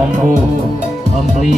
combo âm ly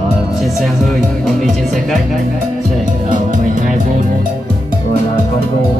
ở trên xe hơi âm ly trên xe khách. Chạy ở 12V rồi là combo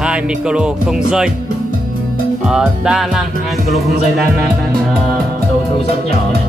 hai micro không dây. Uh, đa năng. Hai micro không dây đa năng. Uh, đầu thu rất nhỏ này.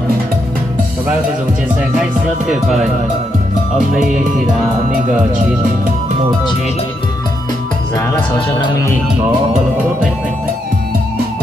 Các bác có thể dùng trên xe khách rất tuyệt vời. Âm ly thì là âm ly G919 giá là 650 nghìn. Có Bluetooth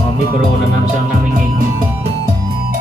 có micro là 550 nghìn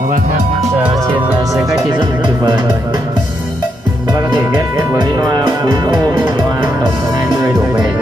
các bạn khác uh, trên xe khách thì rất là tuyệt vời các bạn có thể ghép với loa 4 ô loa tổng 20 đổ về.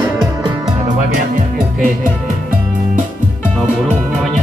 Các bạn ghép. Ok. Nó 4 ô các bạn nhé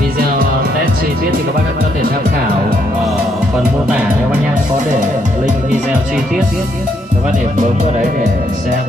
video test chi tiết thì các bác có thể tham khảo ở phần mô tả các bác nhé có để link video chi tiết. Các bác để bấm vào đấy để xem.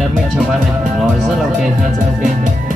Đấy, test mic cho bạn này. Nói rất là ok hát rất ok.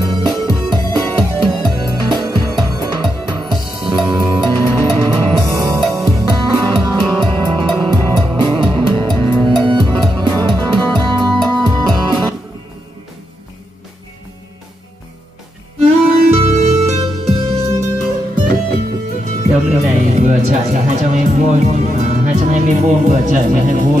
Âm này vừa chạy 220V, à, 220V vừa chạy 12V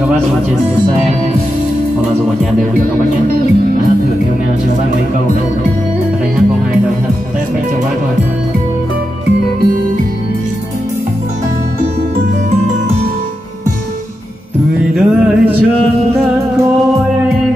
các bác dùng trên xe hoặc là dùng ở nhà đều được các bác nhé. À, thử theo nào cho bác mấy câu đây. Đây hát câu hai đâu, test mấy cho bác thôi. Tuổi đời chân ta khôi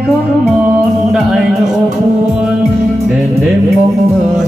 có một đại nỗi buồn đèn đêm bóng mờ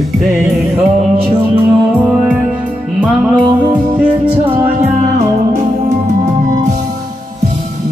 được không chung nỗi mang lối tiếc cho nhau.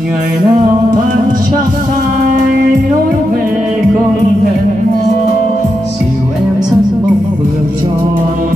Ngày nào vẫn chắc tay nói về con hẹn hò dìu em sắc bông vừa tròn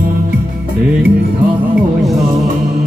đến thắm môi hồng,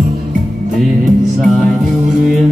để dài yêu luyến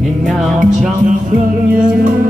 nghẹn ngào trong thương nhớ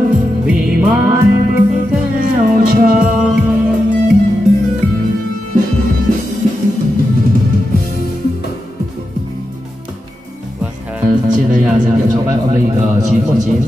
trên đây là giới thiệu cho bác âm ly G919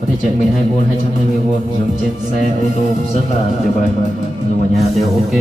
có thể chạy 12V 220V dùng trên xe, ô tô, rất là tuyệt vời. Dùng ở nhà đều ok.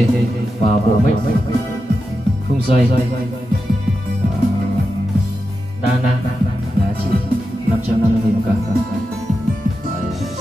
Và bộ mic không dây. À, đa năng giá trị 550 nghìn cả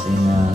xin à,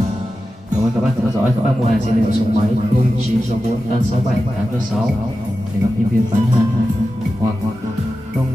cảm ơn các bác theo dõi. Các bác mua hàng xin liên hệ số máy 0964 867 806 để gặp nhân viên bán hàng.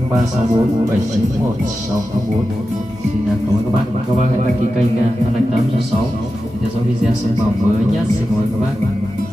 0364 791 604 xin à, cảm ơn các bác. Các bác hãy đăng ký kênh uh, Thanh Lạch 806 để theo dõi video sản phẩm mới nhất. Xin cảm ơn các bác.